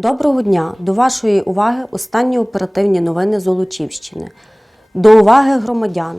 Доброго дня! До вашої уваги останні оперативні новини Золочівщини. До уваги громадян.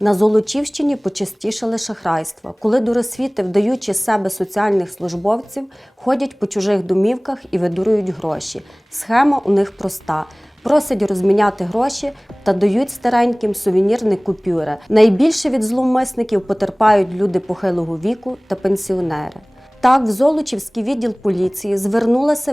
На Золочівщині почастішали шахрайства, коли дуросвіти, вдаючи з себе соціальних службовців, ходять по чужих домівках і видурують гроші. Схема у них проста. Просять розміняти гроші та дають стареньким сувенірні купюри. Найбільше від зловмисників потерпають люди похилого віку та пенсіонери. Так, в Золочівський відділ поліції звернулася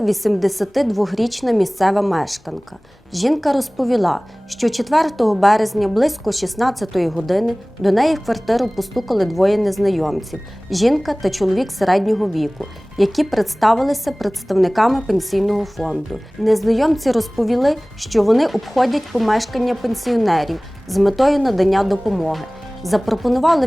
82-річна місцева мешканка. Жінка розповіла, що 4 березня близько 16 години до неї в квартиру постукали двоє незнайомців жінка та чоловік середнього віку, які представилися представниками пенсійного фонду. Незнайомці розповіли, що вони обходять помешкання пенсіонерів з метою надання допомоги. Запропонували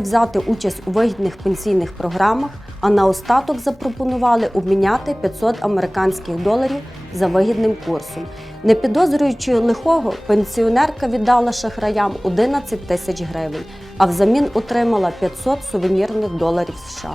взяти участь у вигідних пенсійних програмах, а на остаток запропонували обміняти 500 американських доларів за вигідним курсом. Не підозрюючи лихого, пенсіонерка віддала шахраям 11 тисяч гривень, а взамін отримала 500 сувенірних доларів США.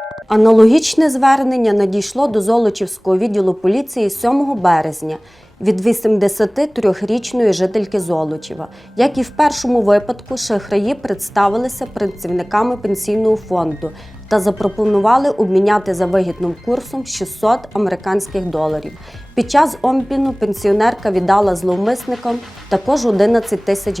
Аналогічне звернення надійшло до Золочівського відділу поліції 7 березня від 83-річної жительки Золочева. Як і в першому випадку, шахраї представилися працівниками пенсійного фонду та запропонували обміняти за вигідним курсом 600 американських доларів. Під час обміну пенсіонерка віддала зловмисникам також 11 тисяч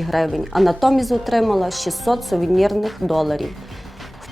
гривень, а натомість отримала 600 сувенірних доларів.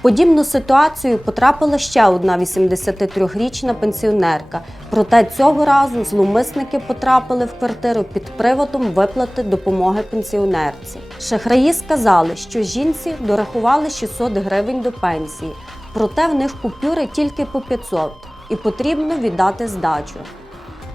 Подібну ситуацію потрапила ще одна 83-річна пенсіонерка. Проте цього разу зловмисники потрапили в квартиру під приводом виплати допомоги пенсіонерці. Шахраї сказали, що жінці дорахували 600 гривень до пенсії, проте в них купюри тільки по 500 і потрібно віддати здачу.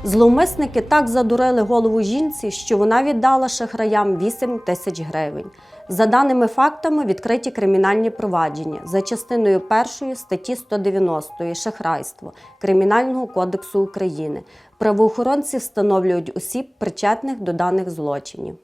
Зловмисники так задурили голову жінці, що вона віддала шахраям 8 тисяч гривень. За даними фактами, відкриті кримінальні провадження за частиною першої статті 190 шахрайство Кримінального кодексу України. Правоохоронці встановлюють осіб, причетних до даних злочинів.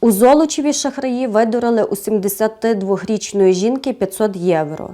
У Золочеві шахраї видурили у 72-річної жінки 500 євро.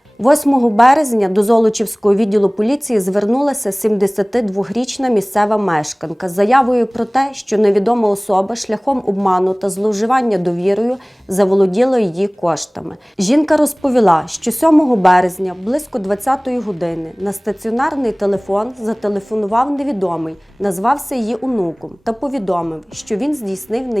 8 березня до Золочівського відділу поліції звернулася 72-річна місцева мешканка з заявою про те, що невідома особа шляхом обману та зловживання довірою заволоділа її коштами. Жінка розповіла, що 7 березня близько 20-ї години на стаціонарний телефон зателефонував невідомий, назвався її онуком та повідомив, що він здійснив на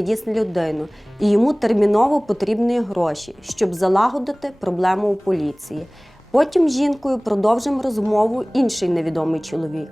людину і йому терміново потрібні гроші, щоб залагодити проблему у поліції. Потім з жінкою продовжив розмову інший невідомий чоловік,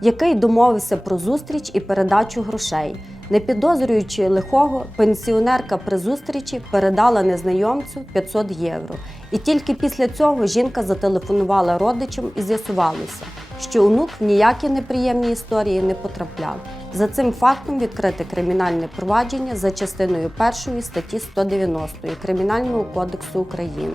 який домовився про зустріч і передачу грошей. Не підозрюючи лихого, пенсіонерка при зустрічі передала незнайомцю 500 євро. І тільки після цього жінка зателефонувала родичам і з'ясувалося, що онук в ніякі неприємні історії не потрапляв. За цим фактом відкрите кримінальне провадження за частиною першої статті 190 Кримінального кодексу України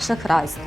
шахрайство.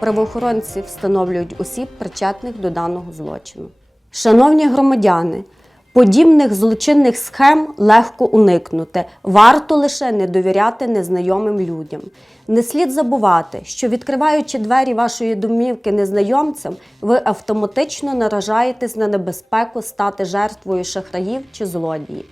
Правоохоронці встановлюють осіб, причетних до даного злочину. Шановні громадяни, подібних злочинних схем легко уникнути. Варто лише не довіряти незнайомим людям. Не слід забувати, що відкриваючи двері вашої домівки незнайомцям, ви автоматично наражаєтесь на небезпеку стати жертвою шахраїв чи злодіїв.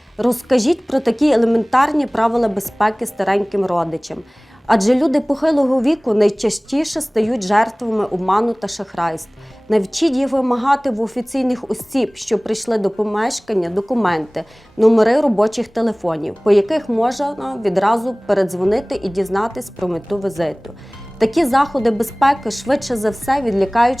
Розкажіть про такі елементарні правила безпеки стареньким родичам. Адже люди похилого віку найчастіше стають жертвами обману та шахрайств. Навчіть їх вимагати в офіційних осіб, що прийшли до помешкання, документи, номери робочих телефонів, по яких можна відразу передзвонити і дізнатись про мету візиту. Такі заходи безпеки швидше за все відлякають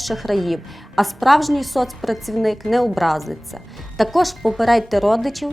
шахраїв, а справжній соцпрацівник не образиться. Також попередьте родичів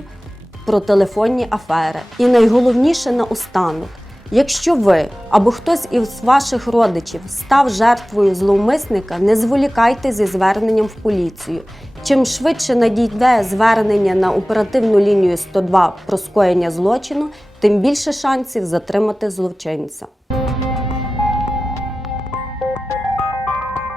про телефонні афери. І найголовніше наостанок. Якщо ви або хтось із ваших родичів став жертвою зловмисника, не зволікайте зі зверненням в поліцію. Чим швидше надійде звернення на оперативну лінію 102 про скоєння злочину, тим більше шансів затримати злочинця.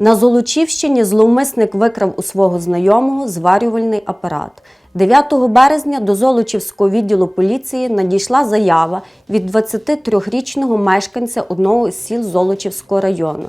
На Золочівщині зловмисник викрав у свого знайомого зварювальний апарат. 9 березня до Золочівського відділу поліції надійшла заява від 23-річного мешканця одного із сіл Золочівського району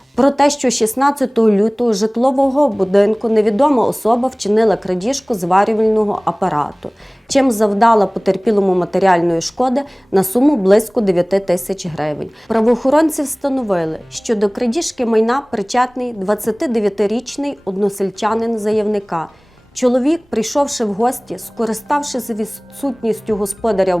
про те, що 16 лютого житлового будинку невідома особа вчинила крадіжку зварювального апарату, чим завдала потерпілому матеріальної шкоди на суму близько 9 тисяч гривень. Правоохоронці встановили, що до крадіжки майна причетний 29-річний односельчанин заявника. Чоловік, прийшовши в гості, скориставшись відсутністю господаря в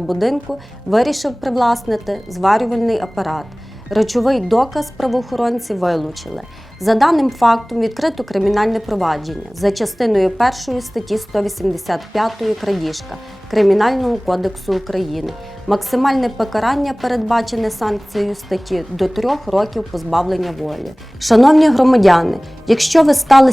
будинку, вирішив привласнити зварювальний апарат. Речовий доказ правоохоронці вилучили. За даним фактом відкрито кримінальне провадження за частиною 1 статті 185 крадіжка Кримінального кодексу України. Максимальне покарання передбачене санкцією статті до трьох років позбавлення волі. Шановні громадяни, якщо ви стали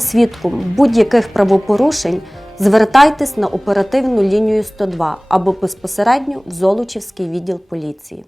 свідком будь-яких правопорушень, звертайтесь на оперативну лінію 102 або безпосередньо в Золочівський відділ поліції.